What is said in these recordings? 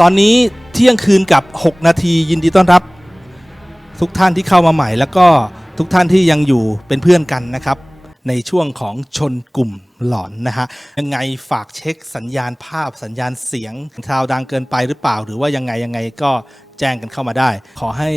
ตอนนี้เที่ยงคืนกับ 6 นาทียินดีต้อนรับ ทุกท่านที่เข้ามาใหม่ แล้วก็ทุกท่านที่ยังอยู่เป็นเพื่อนกันนะครับ ในช่วงของชนกลุ่มหลอนนะฮะยังไงฝากเช็คสัญญาณภาพสัญญาณเสียงทาวดังเกินไปหรือเปล่า หรือว่ายังไงยังไงก็แจ้งกันเข้ามาได้ ขอให้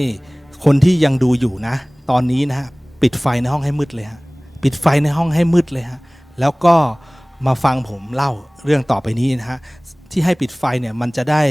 คนที่ยังดูอยู่นะ ตอนนี้นะฮะปิดไฟในห้องให้มืดเลยฮะปิดไฟในห้องให้มืดเลยฮะแล้วก็มาฟังผมเล่าเรื่องต่อไปนี้นะฮะ ที่ให้ปิดไฟเนี่ยมันจะได้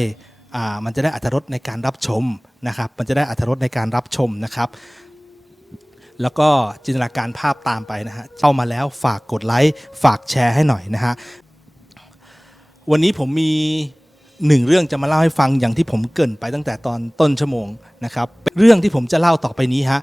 อ่ามันจะได้อัธรสในการรับชมนะครับ มันจะได้อัธรสในการรับชมนะครับ แล้วก็จินตนาการภาพตามไปนะฮะเข้ามาแล้วฝากกดไลค์ฝากแชร์ให้หน่อยนะฮะวันนี้ผมมีหนึ่งเรื่องจะมาเล่าให้ฟังอย่างที่ผมเกินไปตั้งแต่ตอนต้นชั่วโมงนะครับเเรื่องที่ผมจะเล่าต่อไปนี้ฮะ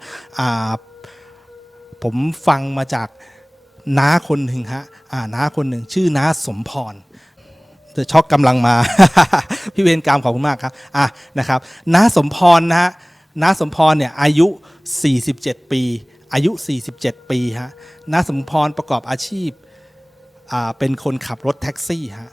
ผมฟังมาจากน้าคนหนึ่งฮะน้าคนหนึ่งชื่อน้าสมพร ช็อกกำลังมา พี่เวรกรรมขอบคุณมากครับอะนะครับน้าสมพรนะฮะน้าสมพรเนี่ยอายุ 47 ปี อายุ 47 ปีฮะน้าสมพรประกอบอาชีพเป็นคนขับรถแท็กซี่ฮะ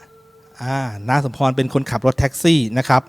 อ่านาสมพรเป็นคนขับรถแท็กซี่นะครับ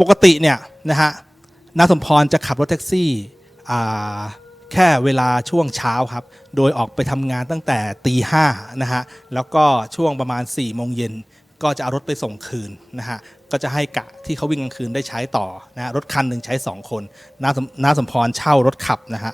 ปกติเนี่ยนะฮะน้าสมพรจะขับรถแท็กซี่อ่า แค่เวลาช่วงเช้าครับ โดยออกไปทำงานตั้งแต่ตีห้านะฮะ แล้วก็ช่วงประมาณ4ี่โมงเย็นก็จะเอารถไปส่งคืนนะฮะ ก็จะให้กะที่เขาวิ่งกลางคืนได้ใช้ต่อนะะรถคันหนึ่งใช้ 2 คนน้าสมนาสมพรเช่ารถขับนะฮะ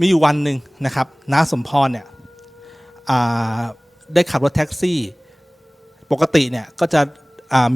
มีอยู่วันหนึ่งนะครับน้าสมพรเนี่ยได้ขับรถแท็กซี่ ปกติเนี่ยก็จะ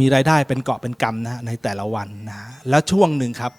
มีรายได้เป็นเกาะเป็นกำนะฮะในแต่ละวันนะฮะแล้วช่วงหนึ่งครับ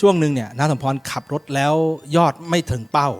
ช่วงหนึ่งเนี่ยน้าสมพรขับรถแล้วยอดไม่ถึงเป้า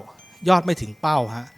ยอดไม่ถึงเป้าฮะ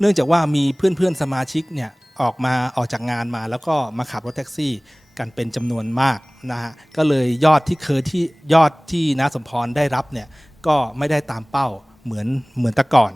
เนื่องจากว่ามีเพื่อนๆสมาชิกเนี่ยออกมาออกจากงานมา แล้วก็มาขับรถแท็กซี่กันเป็นจำนวนมากนะฮะก็เลยยอดที่เคยที่ยอดที่น้าสมพรได้รับเนี่ยก็ไม่ได้ตามเป้าเหมือนเหมือนแต่ก่อน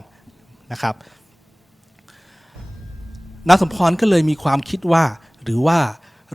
นะครับนาสมพรก็เลยมีความคิดว่า หรือว่า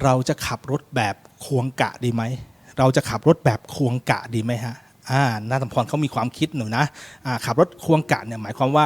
เราจะขับรถแบบควงกะดีไหม เราจะขับรถแบบควงกะดีไหมฮะอ่านาสมพรเขามีความคิดหนูนะอ่าขับรถควงกะเนี่ยหมายความว่า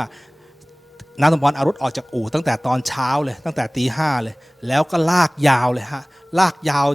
นาสมพรเอารถออกจากอู่ตั้งแต่ตอนเช้าเลย ตั้งแต่ตีห้าเลย แล้วก็ลากยาวเลยฮะลากยาว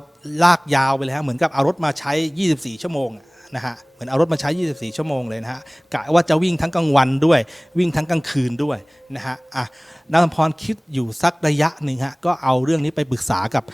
ลากยาวไปเลยฮะเหมือนกับเอารถมาใช้ 24 ชั่วโมงนะฮะเหมือนเอารถมาใช้ 24 ชั่วโมงเลยนะฮะกะว่าจะวิ่งทั้งกลางวันด้วย วิ่งทั้งกลางคืนด้วยนะฮะอะนางสมพรคิดอยู่สักระยะหนึ่งฮะก็เอาเรื่องนี้ไปปรึกษากับ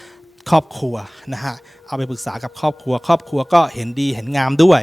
ครอบครัวนะฮะเอาไปปรึกษากับครอบครัว ครอบครัวก็เห็นดีเห็นงามด้วย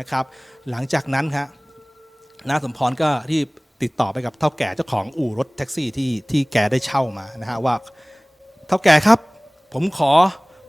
นะครับ หลังจากนั้นครับนาสมพรก็ที่ติดต่อไปกับเท่าแก่เจ้าของอู่รถแท็กซี่ที่ที่แกได้เช่ามานะฮะว่าเท่าแก่ครับ ผมขอ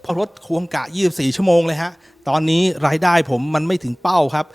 พอรถควงกะ 24 ชั่วโมงเลยฮะตอนนี้รายได้ผมมันไม่ถึงเป้าครับ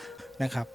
นะครับ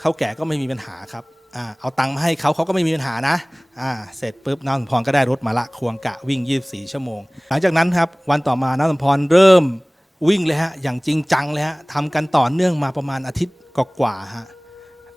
เขาแก่ก็ไม่มีปัญหาครับ เอาตังค์มาให้เขาเขาก็ไม่มีปัญหานะเสร็จปุ๊บน้าสมพรก็ได้รถมาละควงกะวิ่ง 24 ชั่วโมง หลังจากนั้นครับวันต่อมาน้าสมพรเริ่มวิ่งเลยฮะอย่างจริงจังเลยฮะทำกันต่อเนื่องมาประมาณอาทิตย์กว่าๆฮะ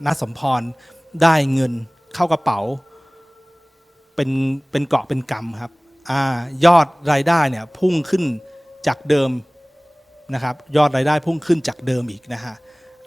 น้าสมพรได้เงินเข้ากระเป๋า เป็นเป็นเกาะเป็นกำครับอยอดรายได้เนี่ยพุ่งขึ้นจากเดิมนะครับยอดรายได้พุ่งขึ้นจากเดิมอีกนะฮะ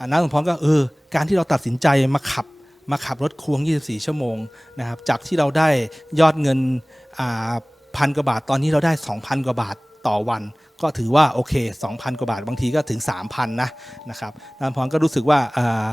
น้าสมพรก็เออการที่เราตัดสินใจมาขับ มาขับรถควง 24 ชั่วโมงนะครับจากที่เราได้ยอดเงินพันกว่าบาท ตอนนี้เราได้ 2,000 กว่าบาทต่อวัน ก็ถือว่าโอเค 2,000 กว่าบาท บางทีก็ถึง 3,000 นะนะครับน้าสมพรก็รู้สึกว่าา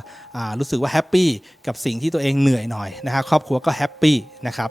ารู้สึกว่าแฮปปี้กับสิ่งที่ตัวเองเหนื่อยหน่อยนะฮะครอบครัวก็แฮปปี้นะครับ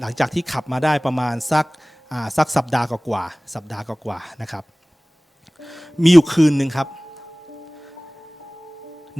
หลังจากที่ขับมาได้ประมาณสักสักสัปดาห์กว่าสัปดาห์กว่านะครับ มีอยู่คืนหนึ่งครับ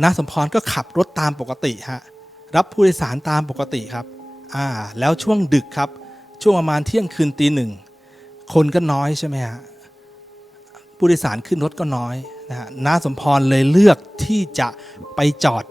น้าสมพรก็ขับรถตามปกติฮะ รับผู้โดยสารตามปกติครับอ่าแล้วช่วงดึกครับ ช่วงประมาณเที่ยงคืนตีหนึ่งคนก็น้อยใช่ไหมฮะผู้โดยสารขึ้นรถก็น้อยนะฮะน้าสมพรเลยเลือกที่จะไปจอด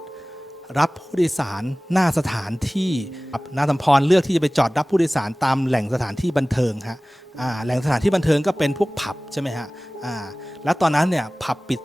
รับผู้โดยสารหน้าสถานที่ครับน้าสมพรเลือกที่จะไปจอดรับผู้โดยสารตามแหล่งสถานที่บันเทิงฮะอ่าแหล่งสถานที่บันเทิงก็เป็นพวกผับใช่ไหมฮะอ่าแล้วตอนนั้นเนี่ยผับปิด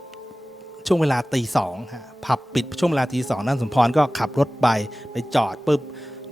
ช่วงเวลาตีสองฮะผับปิดช่วงเวลาตีสองนั่นสมพรก็ขับรถไปไปจอดปุ๊บ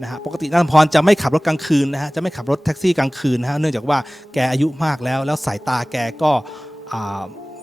นะฮะปกตินั่นสมพรจะไม่ขับรถกลางคืนนะฮะจะไม่ขับรถแท็กซี่กลางคืนนะฮะเนื่องจากว่าแกอายุมากแล้ว แล้วสายตาแกก็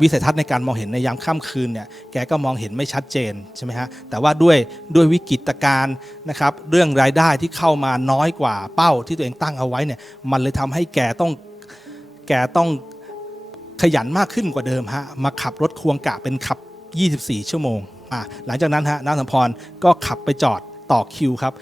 วิสัยทัศน์ในการมองเห็นในยามค่ำคืนเนี่ยแกก็มองเห็นไม่ชัดเจนใช่ไหมฮะแต่ว่าด้วยด้วยวิกฤตการณ์นะครับเรื่องรายได้ที่เข้ามาน้อยกว่าเป้าที่ตัวเองตั้งเอาไว้เนี่ยมันเลยทำให้แกต้องแกต้องขยันมากขึ้นกว่าเดิมฮะมาขับรถควงกะเป็นขับ 24 ชั่วโมงอะหลังจากนั้นฮะนางสมพรก็ขับไปจอดต่อคิวครับ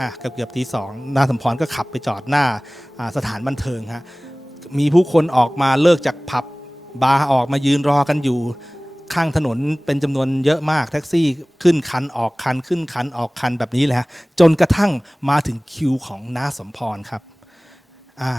อะเกือบเกือบตีสองนางสมพรก็ขับไปจอดหน้าสถานบันเทิงฮะมีผู้คนออกมาเลิกจากผับบาร์ออกมายืนรอกันอยู่ข้างถนนเป็นจำนวนเยอะมากแท็กซี่ขึ้นคันออกคันขึ้นคันออกคันแบบนี้แหละฮะจนกระทั่งมาถึงคิวของน้าสมพรครับอ่า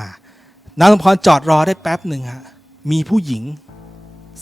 น้าสมพรจอดรอได้แป๊บหนึ่งฮะมีผู้หญิง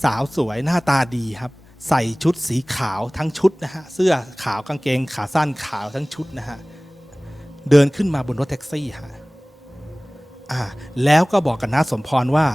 สาวสวยหน้าตาดีครับ ใส่ชุดสีขาวทั้งชุดนะฮะเสื้อขาวกางเกงขาสั้นขาวทั้งชุดนะฮะเดินขึ้นมาบนรถแท็กซี่ฮะอ่าแล้วก็บอกกับน้าสมพรว่า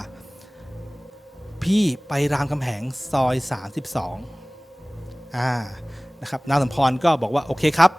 พี่ไปรามคำแหงซอย 32อ่านะครับน้าสมพรก็บอกว่าโอเคครับ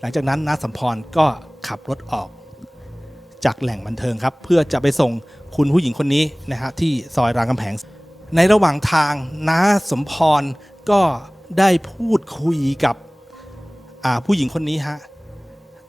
หลังจากนั้นน้าสมพรก็ขับรถออกจากแหล่งบันเทิงครับ เพื่อจะไปส่งคุณผู้หญิงคนนี้นะฮะที่ซอยรามคำแหง ในระหว่างทางน้าสมพรก็ได้พูดคุยกับผู้หญิงคนนี้ฮะ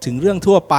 ถึงเรื่องทั่วไป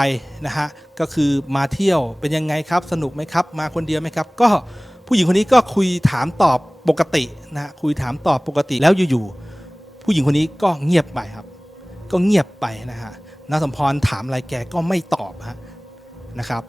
นะฮะก็คือมาเที่ยวเป็นยังไงครับ สนุกไหมครับ มาคนเดียวไหมครับ ก็ผู้หญิงคนนี้ก็คุยถามตอบปกตินะคุยถามตอบปกติแล้วอยู่ๆผู้หญิงคนนี้ก็เงียบไปครับ ก็เงียบไปนะฮะนาสมพรถามอะไรแกก็ไม่ตอบฮะนะครับ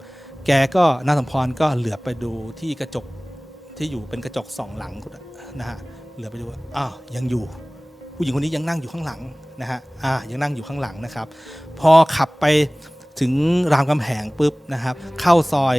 แกก็นาสมพรก็เหลือไปดูที่กระจก ที่อยู่เป็นกระจกสองหลังนะฮะเหลือไปดูว่าอ้าวยังอยู่ ผู้หญิงคนนี้ยังนั่งอยู่ข้างหลังนะฮะอ่ายังนั่งอยู่ข้างหลังนะครับ พอขับไปถึงรามคำแหงปุ๊บนะครับ เข้าซอย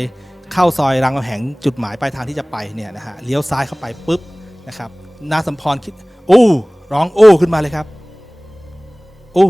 เข้าซอยรามคำแหงจุดหมายปลายทางที่จะไปเนี่ยนะฮะเลี้ยวซ้ายเข้าไปปุ๊บนะครับนาสมพรคิดโอ้ร้องโอ้ขึ้นมาเลยครับโอ้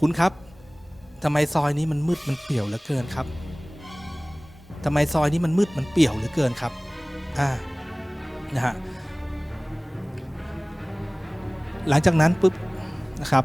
คุณครับทำไมซอยนี้มันมืดมันเปี่ยวเหลือเกินครับ ทำไมซอยนี้มันมืดมันเปี่ยวเหลือเกินครับอ่านะฮะหลังจากนั้นปุ๊บนะครับ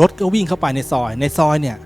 รถก็วิ่งเข้าไปในซอยในซอยเนี่ย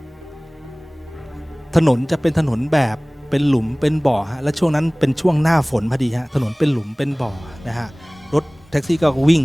ถนนจะเป็นถนนแบบเป็นหลุมเป็นบ่อฮะและช่วงนั้นเป็นช่วงหน้าฝนพอดีฮะถนนเป็นหลุมเป็นบ่อนะฮะรถแท็กซี่ก็วิ่ง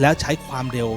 แล้วใช้ความเร็ว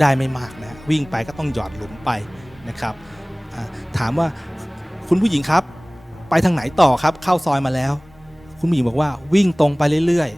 ได้ไม่มากนะวิ่งไปก็ต้องหยอดหลุมไปนะครับถามว่า คุณผู้หญิงครับ ไปทางไหนต่อครับ เข้าซอยมาแล้ว คุณผู้หญิงบอกว่าวิ่งตรงไปเรื่อย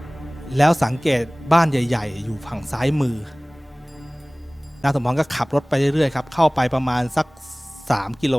ๆ แล้วสังเกตบ้านใหญ่ ๆ อยู่ฝั่งซ้ายมือนางสมพรก็ขับรถไปเรื่อยๆครับเข้าไปประมาณสัก 3 กิโล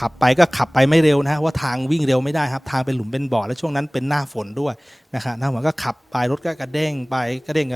ขับไปก็ขับไปไม่เร็วนะว่าทางวิ่งเร็วไม่ได้ครับ ทางเป็นหลุมเป็นบ่อและช่วงนั้นเป็นหน้าฝนด้วยนะครับนางสมพรก็ขับไปรถก็กระเด้งไปกระเด้ง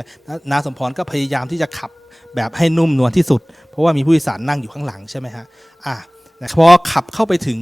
นางสมพรก็พยายามที่จะขับแบบให้นุ่มนวลที่สุด เพราะว่ามีผู้โดยสารนั่งอยู่ข้างหลังใช่ไหมฮะอะ นะครับพอขับเข้าไปถึง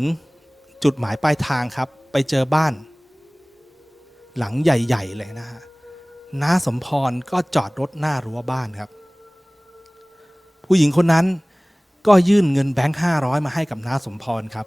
จุดหมายปลายทางครับ ไปเจอบ้าน หลังใหญ่ๆเลยนะฮะน้าสมพรก็จอดรถหน้ารั้วบ้านครับ ผู้หญิงคนนั้นก็ยื่นเงินแบงค์ห้าร้อยมาให้กับน้าสมพรครับ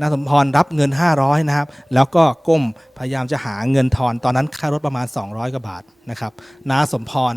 น้าสมพรรับเงิน 500 นะครับ แล้วก็ก้มพยายามจะหาเงินทอน ตอนนั้นค่ารถประมาณ 200 กว่าบาทนะครับน้าสมพร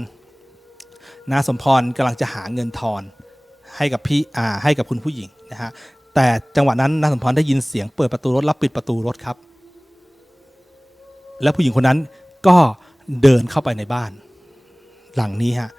น้าสมพรกำลังจะหาเงินทอนให้กับพี่อ่าให้กับคุณผู้หญิง นะฮะแต่จังหวะนั้นน้าสมพรได้ยินเสียงเปิดประตูรถแล้วปิดประตูรถครับ แล้วผู้หญิงคนนั้นก็เดินเข้าไปในบ้าน หลังนี้ฮะ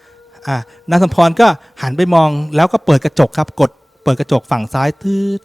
อ่านางสมพรก็หันไปมองแล้วก็เปิดกระจกครับ กดเปิดกระจกฝั่งซ้ายตืด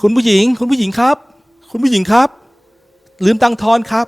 คุณผู้หญิง คุณผู้หญิงครับ คุณผู้หญิงครับ ลืมตังค์ทอนครับ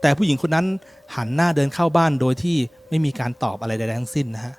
แต่ผู้หญิงคนนั้นหันหน้าเดินเข้าบ้านโดยที่ไม่มีการตอบอะไรใดๆทั้งสิ้นนะฮะ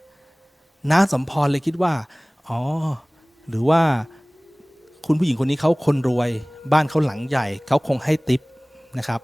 น้าสมพรเลยคิดว่า อ๋อ หรือว่าคุณผู้หญิงคนนี้เขาคนรวยบ้านเขาหลังใหญ่เขาคงให้ติปนะครับ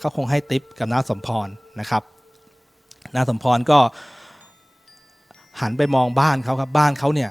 เขาคงให้ติปกับน้าสมพรนะครับน้าสมพรก็หันไปมองบ้านเขาครับบ้านเขาเนี่ย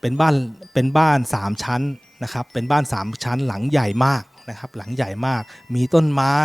เป็นบ้านเป็นบ้านสามชั้นนะครับเป็นบ้านสามชั้นหลังใหญ่มากนะครับหลังใหญ่มาก มีต้นไม้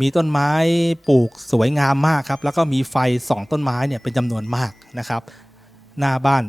มีต้นไม้ปลูกสวยงามมากครับแล้วก็มีไฟสองต้นไม้เนี่ยเป็นจำนวนมากนะครับ หน้าบ้าน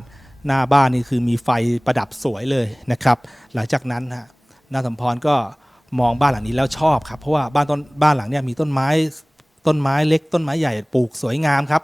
หน้าบ้านนี่คือมีไฟประดับสวยเลยนะครับ หลังจากนั้นฮะนาสมพรก็มองบ้านหลังนี้แล้วชอบครับ เพราะว่าบ้านต้นบ้านหลังเนี่ยมีต้นไม้ต้นไม้เล็กต้นไม้ใหญ่ปลูกสวยงามครับ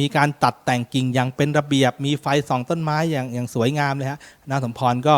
มีการตัดแต่งกิ่งอย่างเป็นระเบียบ มีไฟส่องต้นไม้อย่างอย่างสวยงามเลยฮะนางสมพรก็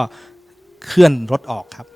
เคลื่อนรถออกครับ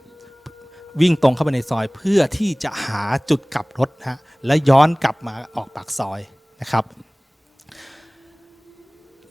วิ่งตรงเข้าไปในซอยเพื่อที่จะหาจุดกลับรถฮะและย้อนกลับมาออกปากซอยนะครับ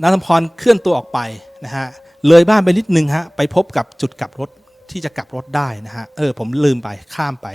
นางสมพรเคลื่อนตัวออกไปนะฮะเลยบ้านไปนิดนึงฮะไปพบกับจุดกลับรถที่จะกลับรถได้นะฮะเออผมลืมไปข้ามไป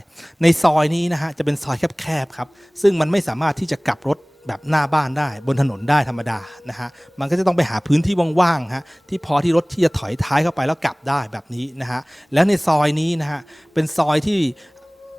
ในซอยนี้นะฮะจะเป็นซอยแคบๆครับ ซึ่งมันไม่สามารถที่จะกลับรถแบบหน้าบ้านได้ บนถนนได้ธรรมดานะฮะมันก็จะต้องไปหาพื้นที่ว่างๆฮะที่พอที่รถที่จะถอยท้ายเข้าไปแล้วกลับได้แบบนี้นะฮะแล้วในซอยนี้นะฮะเป็นซอยที่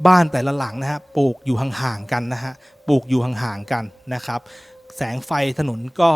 บ้านแต่ละหลังนะฮะปลูกอยู่ห่างๆกันนะฮะปลูกอยู่ห่างๆกันนะครับ แสงไฟถนนก็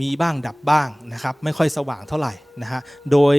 มีบ้างดับบ้างนะครับไม่ค่อยสว่างเท่าไหร่นะฮะโดย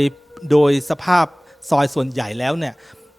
โดยสภาพซอยส่วนใหญ่แล้วเนี่ย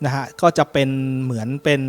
นะฮะก็จะเป็นเหมือนเป็น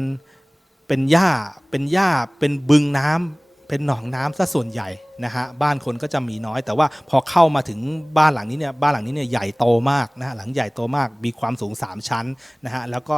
เป็นหญ้าเป็นหญ้าเป็นบึงน้ำเป็นหนองน้ำซะส่วนใหญ่นะฮะบ้านคนก็จะมีน้อย แต่ว่าพอเข้ามาถึงบ้านหลังนี้เนี่ยบ้านหลังนี้เนี่ยใหญ่โตมากนะฮะหลังใหญ่โตมากมีความสูง 3 ชั้นนะฮะแล้วก็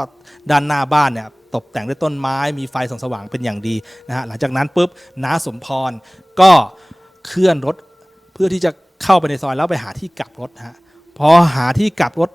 ด้านหน้าบ้านเนี่ยตกแต่งด้วยต้นไม้มีไฟส่องสว่างเป็นอย่างดีนะฮะหลังจากนั้นปุ๊บน้าสมพรก็เคลื่อนรถ พื่อที่จะเข้าไปในซอยแล้วไปหาที่กลับรถฮะพอหาที่กลับรถ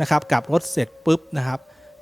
นะครับ กลับรถเสร็จปุ๊บนะครับ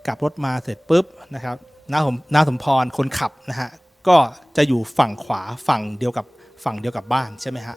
กลับรถมาเสร็จปุ๊บนะครับน้าสมน้าสมพรคนขับนะฮะก็จะอยู่ฝั่งขวาฝั่งเดียวกับฝั่งเดียวกับบ้านใช่ไหมฮะ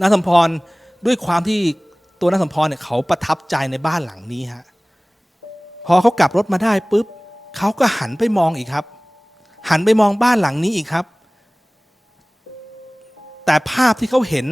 น้าสมพรด้วยความที่ตัวน้าสมพรเนี่ยเขาประทับใจในบ้านหลังนี้ฮะพอเขากลับรถมาได้ปุ๊บเขาก็หันไปมองอีกครับ หันไปมองบ้านหลังนี้อีกครับ แต่ภาพที่เขาเห็น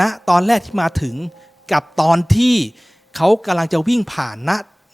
ณตอนแรกที่มาถึงกับตอนที่เขากำลังจะวิ่งผ่านณ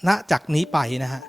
ณจากนี้ไปนะฮะ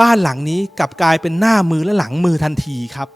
บ้านหลังนี้กลับกลายเป็นหน้ามือและหลังมือทันทีครับ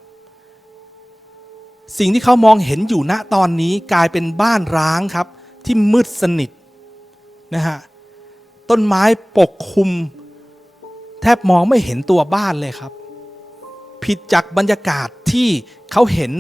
สิ่งที่เขามองเห็นอยู่ณตอนนี้กลายเป็นบ้านร้างครับ ที่มืดสนิทนะฮะต้นไม้ปกคลุม แทบมองไม่เห็นตัวบ้านเลยครับ ผิดจากบรรยากาศที่เขาเห็น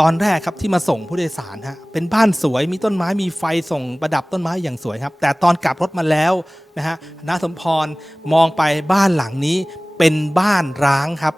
ตอนแรกครับที่มาส่งผู้โดยสารฮะเป็นบ้านสวยมีต้นไม้มีไฟส่งประดับต้นไม้อย่างสวยครับ แต่ตอนกลับรถมาแล้วนะฮะนาสมพรมองไปบ้านหลังนี้เป็นบ้านร้างครับ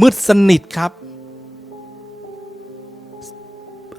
มืดสนิทครับ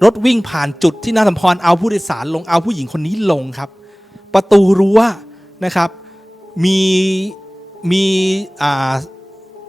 รถวิ่งผ่านจุดที่นาสมพรเอาผู้โดยสารลงเอาผู้หญิงคนนี้ลงครับ ประตูรั้วนะครับ มีมี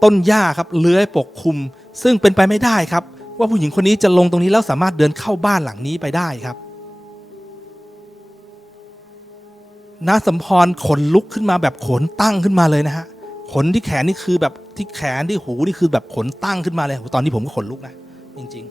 ต้นหญ้าครับเลื้อยปกคลุมซึ่งเป็นไปไม่ได้ครับ ว่าผู้หญิงคนนี้จะลงตรงนี้แล้วสามารถเดินเข้าบ้านหลังนี้ไปได้ครับนาสมพรขนลุกขึ้นมาแบบขนตั้งขึ้นมาเลยนะฮะขนที่แขนนี่คือแบบที่แขนที่หูนี่คือแบบขนตั้งขึ้นมาเลยตอนนี้ผมก็ขนลุกนะจริง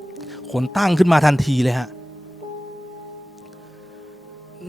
ๆ ขนตั้งขึ้นมาทันทีเลยฮะ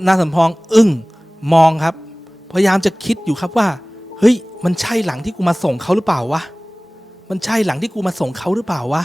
นาสมพรอึ้งมองครับ พยายามจะคิดอยู่ครับว่า เฮ้ย มันใช่หลังที่กูมาส่งเขาหรือเปล่าวะมันใช่หลังที่กูมาส่งเขาหรือเปล่าวะ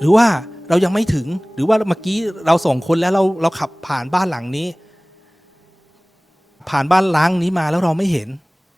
หรือว่าเรายังไม่ถึงหรือว่าเมื่อกี้เราส่งคนแล้วเราเราขับผ่านบ้านหลังนี้ ผ่านบ้านล้างนี้มาแล้วเราไม่เห็น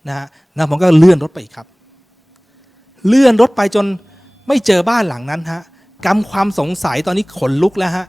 นะฮะนะผมก็เลื่อนรถไปอีกครับ เลื่อนรถไปจนไม่เจอบ้านหลังนั้นฮะกำความสงสัยตอนนี้ขนลุกแล้วฮะ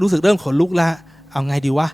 รู้สึกเริ่มขนลุกแล้วเอาไงดีวะ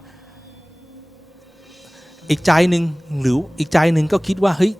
อีกใจหนึ่งหรืออีกใจหนึ่งก็คิดว่าเฮ้ย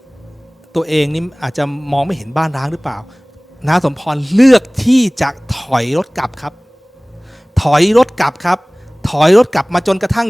ตัวเองนี่อาจจะมองไม่เห็นบ้านร้างหรือเปล่าน้าสมพรเลือกที่จะ ถอยรถกลับครับ ถอยรถกลับครับ ถอยรถกลับมาจนกระทั่ง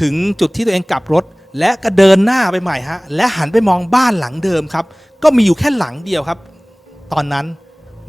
ถึงจุดที่ตัวเองกลับรถ และก็เดินหน้าไปใหม่ฮะและหันไปมองบ้านหลังเดิมครับ ก็มีอยู่แค่หลังเดียวครับ ตอนนั้น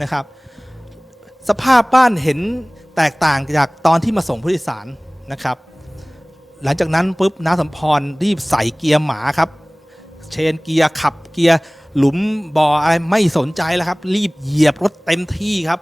นะครับ สภาพบ้านเห็นแตกต่างจากตอนที่มาส่งผู้โดยสารนะครับ หลังจากนั้นปุ๊บน้าสมพรรีบใส่เกียร์หมาครับ เชนเกียร์ขับเกียร์หลุมบ่ออะไรไม่สนใจแล้วครับ รีบเหยียบรถเต็มที่ครับ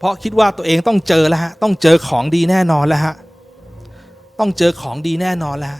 เพราะคิดว่าตัวเองต้องเจอแล้วฮะต้องเจอของดีแน่นอนแล้วฮะต้องเจอของดีแน่นอนแล้ว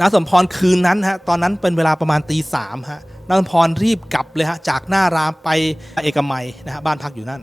นาสมพรคืนนั้นฮะตอนนั้นเป็นเวลาประมาณตีสามฮะนาสมพรรีบกลับเลยฮะจากหน้ารามไปเอกมัยนะฮะบ้านพักอยู่นั่น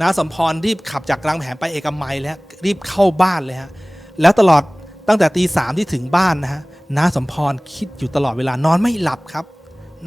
นาสมพรรีบขับจากรางแผนไปเอกมัยแล้วรีบเข้าบ้านเลยฮะแล้วตลอดตั้งแต่ตีสามที่ถึงบ้านนะฮะน้าสมพรคิดอยู่ตลอดเวลานอนไม่หลับครับ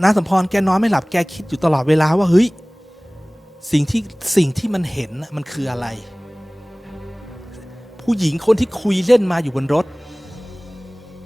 น้าสมพรแกนอนไม่หลับแกคิดอยู่ตลอดเวลาว่าเฮ้ย สิ่งที่สิ่งที่มันเห็นมันคืออะไร ผู้หญิงคนที่คุยเล่นมาอยู่บนรถ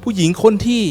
ผู้หญิงคนที่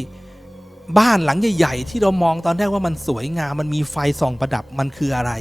บ้านหลังใหญ่ ๆ ที่เรามองตอนแรกว่ามันสวยงาม มันมีไฟส่องประดับมันคืออะไร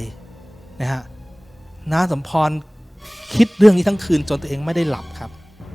นะฮะน้าสมพรคิดเรื่องนี้ทั้งคืนจนตัวเองไม่ได้หลับครับ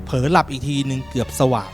เผลอหลับอีกทีหนึ่งเกือบสว่าง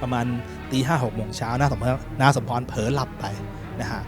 ประมาณตีห้าหกโมงเช้าน้าสมพรน้าสมพรเผลอหลับไปนะฮะ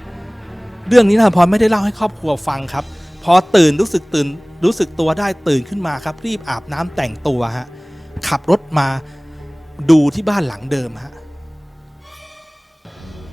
เรื่องนี้น้าสมพรไม่ได้เล่าให้ครอบครัวฟังครับ พอตื่นรู้สึกตื่นรู้สึกตัวได้ตื่นขึ้นมาครับ รีบอาบน้ำแต่งตัวฮะขับรถมาดูที่บ้านหลังเดิมฮะ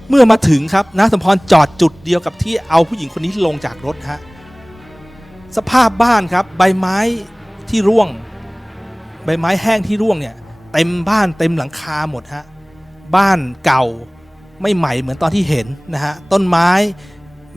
เมื่อมาถึงครับน้าสมพรจอดจุดเดียวกับที่เอาผู้หญิงคนนี้ลงจากรถฮะสภาพบ้านครับ ใบไม้ที่ร่วง ใบไม้แห้งที่ร่วงเนี่ย เต็มบ้านเต็มหลังคาหมดฮะบ้านเก่าไม่ใหม่เหมือนตอนที่เห็นนะฮะต้นไม้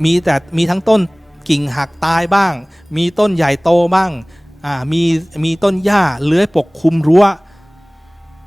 มีแต่มีทั้งต้น กิ่งหักตายบ้าง มีต้นใหญ่โตบ้างอ่ามีมีต้นหญ้าเลื้อยปกคลุมรั้ว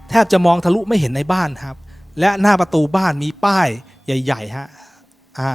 แทบจะมองทะลุไม่เห็นในบ้านครับ และหน้าประตูบ้านมีป้ายใหญ่ๆฮะอ่า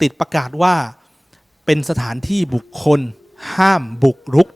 ติดประกาศว่าเป็นสถานที่บุคคลห้ามบุกรุก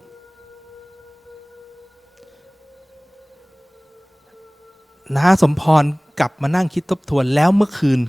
น้าสมพรกลับมานั่งคิดทบทวนแล้วเมื่อคืน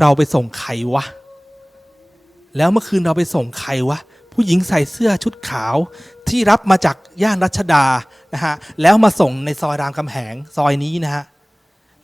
เราไปส่งใครวะ แล้วเมื่อคืนเราไปส่งใครวะ ผู้หญิงใส่เสื้อชุดขาวที่รับมาจากย่านรัชดานะฮะแล้วมาส่งในซอยรามคำแหงซอยนี้นะฮะ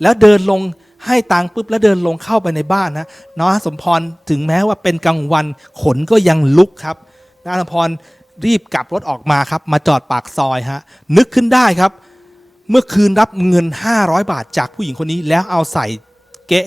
แล้วเดินลงให้ตังปุ๊บแล้วเดินลงเข้าไปในบ้านนะน้าสมพรถึงแม้ว่าเป็นกลางวันขนก็ยังลุกครับน้าสมพรรีบกลับรถออกมาครับ มาจอดปากซอยฮะนึกขึ้นได้ครับ เมื่อคืนรับเงิน 500 บาทจากผู้หญิงคนนี้ แล้วเอาใส่เก๊ะ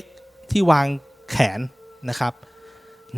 ที่วางแขนนะครับ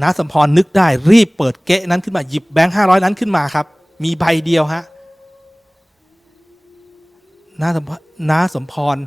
น้าสมพรนึกได้รีบเปิดเก๊ะนั้นขึ้นมาหยิบแบงค์ห้าร้อยนั้นขึ้นมาครับ มีใบเดียวฮะน้าสมพรน้าสมพร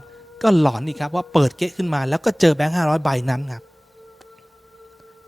ก็หลอนอีกครับว่าเปิดเก๊ะขึ้นมาแล้วก็เจอแบงค์ห้าร้อยใบนั้นครับ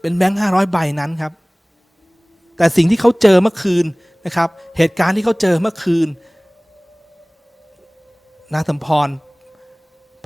เป็นแบงค์ห้าร้อยใบนั้นครับ แต่สิ่งที่เขาเจอเมื่อคืนนะครับ เหตุการณ์ที่เขาเจอเมื่อคืนนาสมพร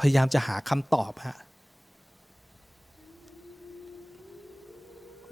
พยายามจะหาคำตอบฮะ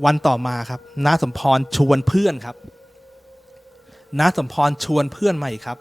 วันต่อมาครับน้าสมพรชวนเพื่อนครับน้าสมพรชวนเพื่อนมาอีกครับ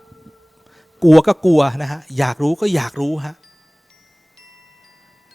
กลัวก็กลัวนะฮะอยากรู้ก็อยากรู้ฮะ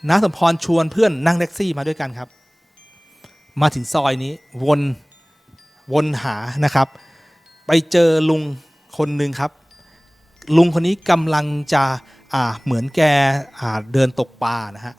น้าสมพรชวนเพื่อนนั่งแท็กซี่มาด้วยกันครับ มาถึงซอยนี้วนวนหานะครับ ไปเจอลุงคนหนึ่งครับ ลุงคนนี้กำลังจะอ่าเหมือนแกอ่าเดินตกปลานะฮะ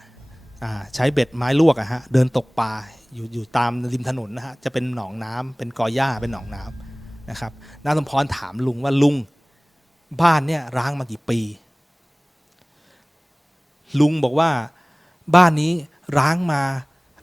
อ่าใช้เบ็ดไม้ลวกอะฮะเดินตกปลา อยู่อยู่ตามริมถนนนะฮะจะเป็นหนองน้ำเป็นกอหญ้าเป็นหนองน้ำนะครับน้าสมพรถามลุงว่าลุงบ้านเนี่ยร้างมากี่ปี ลุงบอกว่าบ้านนี้ร้างมา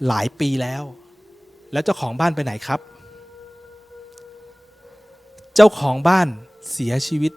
หลายปีแล้ว แล้วเจ้าของบ้านไปไหนครับ เจ้าของบ้านเสียชีวิต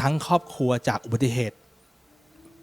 ทั้งครอบครัวจากอุบัติเหตุ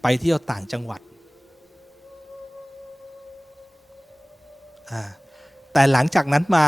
ไปเที่ยวต่างจังหวัด แต่หลังจากนั้นมา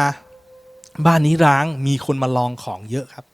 บ้านนี้ร้างมีคนมาลองของเยอะครับ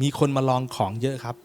มีคนมาลองของเยอะครับ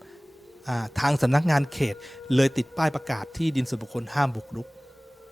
ทางสำนักงานเขตเลยติดป้ายประกาศที่ดินส่วนบุคคลห้ามบุกรุก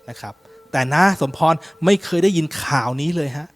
นะครับ แต่นะสมพรไม่เคยได้ยินข่าวนี้เลยฮะ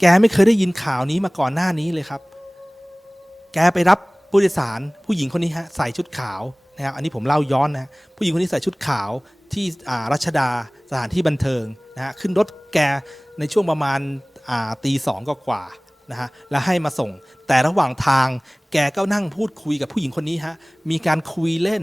แกไม่เคยได้ยินข่าวนี้มาก่อนหน้านี้เลยครับ แกไปรับผู้โดยสารผู้หญิงคนนี้ฮะใส่ชุดขาวนะครับอันนี้ผมเล่าย้อนนะผู้หญิงคนนี้ใส่ชุดขาวที่รัชดาสถานที่บันเทิงนะฮะขึ้นรถแก ในช่วงประมาณาตีสองก็กว่านะฮะแล้วให้มาส่ง แต่ระหว่างทางแกก็นั่งพูดคุยกับผู้หญิงคนนี้ฮะมีการคุยเล่น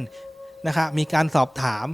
นะครับมีการสอบถาม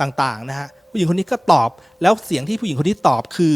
ต่างๆนะฮะผู้หญิงคนนี้ก็ตอบแล้วเสียงที่ผู้หญิงคนนี้ตอบคือ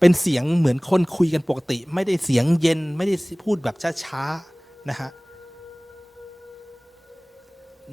เป็นเสียงเหมือนคนคุยกันปกติ ไม่ได้เสียงเย็นไม่ได้พูดแบบช้าๆนะฮะ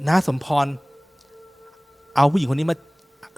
น้าสมพร เอาผู้หญิงคนนี้มา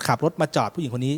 ขับรถมาจอดผู้หญิงคนนี้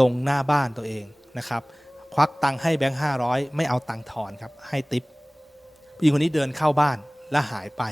ลงหน้าบ้านตัวเองนะครับ ควักตังค์ให้แบงค์ห้าร้อยไม่เอาตังค์ทอนครับให้ติปผู้หญิงคนนี้เดินเข้าบ้านแล้วหายไป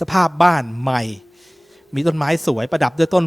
สภาพบ้านใหม่ มีต้นไม้สวยประดับด้วยต้น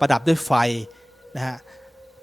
ประดับด้วยไฟนะฮะ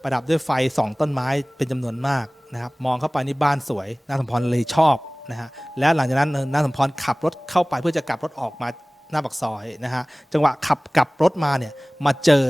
ประดับด้วยไฟสองต้นไม้เป็นจำนวนมากนะครับมองเข้าไปนี่บ้านสวยนาสมพรเลยชอบนะฮะและหลังจากนั้นนาสมพรขับรถเข้าไปเพื่อจะกลับรถออกมาหน้าปากซอยนะฮะจังหวะขับกลับรถมาเนี่ยมาเจอ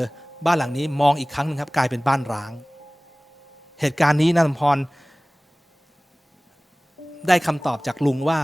บ้านหลังนี้มองอีกครั้งหนึงครับกลายเป็นบ้านร้าง เหตุการณ์นี้นาสมพร ได้คำตอบจากลุงว่า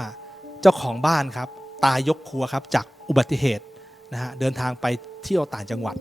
เจ้าของบ้านครับ ตายยกครัวครับจากอุบัติเหตุนะฮะเดินทางไปเที่ยวต่างจังหวัด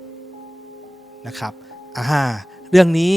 นะครับอ่าเรื่องนี้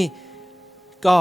ก็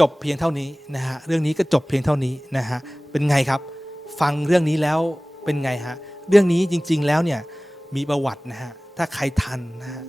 จบเพียงเท่านี้นะฮะเรื่องนี้ก็จบเพียงเท่านี้นะฮะเป็นไงครับ ฟังเรื่องนี้แล้วเป็นไงฮะเรื่องนี้จริง ๆแล้วเนี่ยมีประวัตินะฮะถ้าใครทันนะฮะ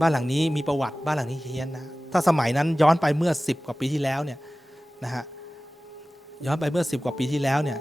บ้านหลังนี้มีประวัติบ้านหลังนี้เฮี้ยนนะ ถ้าสมัยนั้นย้อนไปเมื่อ 10 กว่าปีที่แล้วเนี่ยนะฮะย้อนไปเมื่อ 10 กว่าปีที่แล้วเนี่ย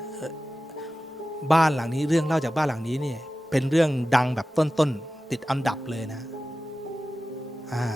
บ้านหลังนี้เรื่องเล่าจากบ้านหลังนี้เนี่ยเป็นเรื่องดังแบบต้นๆติดอันดับเลยนะ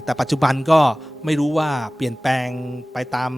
แต่ปัจจุบันก็ไม่รู้ว่าเปลี่ยนแปลงไปตาม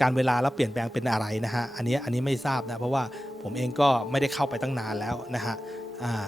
การเวลาแล้วเปลี่ยนแปลงเป็นอะไรนะฮะอันนี้อันนี้ไม่ทราบนะเพราะว่าผมเองก็ไม่ได้เข้าไปตั้งนานแล้วนะฮะอ่า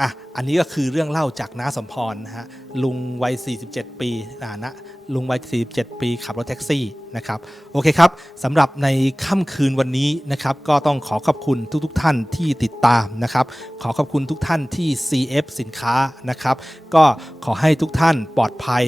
อะอันนี้ก็คือเรื่องเล่าจากน้าสมพรนะฮะลุงวัย 47 ปีอ่านะลุงวัย 47 ปีขับรถแท็กซี่นะครับโอเคครับสำหรับในค่ำคืนวันนี้นะครับก็ต้องขอขอบคุณทุกๆทท่านที่ติดตามนะครับขอขอบคุณทุกท่านที่ CF สินค้านะครับก็ขอให้ทุกท่านปลอดภัย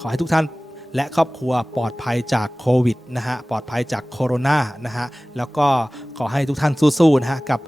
ขอให้ทุกท่านและครอบครัวปลอดภัยจากโควิดนะฮะปลอดภัยจากโคโรนานะฮะแล้วก็ขอให้ทุกท่านสู้ๆนะฮะกับ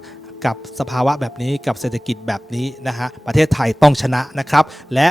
กับสภาวะแบบนี้กับเศรษฐกิจแบบนี้นะฮะประเทศไทยต้องชนะนะครับ และ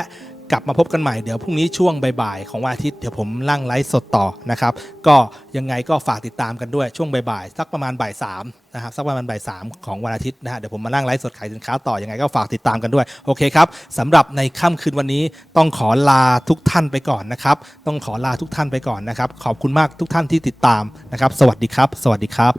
กลับมาพบกันใหม่เดี๋ยวพรุ่งนี้ช่วงบ่ายๆของวันอาทิตย์เดี๋ยวผมลั่งไลฟ์สดต่อนะครับก็ยังไงก็ฝากติดตามกันด้วยช่วงบ่ายๆสักประมาณบ่ายสามนะครับสักประมาณบ่ายสามของวันอาทิตย์นะฮะเดี๋ยวผมมานั่งไลฟ์สดขายสินค้าต่อยังไงก็ฝากติดตามกันด้วยโอเคครับสำหรับในค่ำคืนวันนี้ต้องขอลาทุกท่านไปก่อนนะครับ ต้องขอลาทุกท่านไปก่อนนะครับ ขอบคุณมากทุกท่านที่ติดตามนะครับ สวัสดีครับ สวัสดีครับ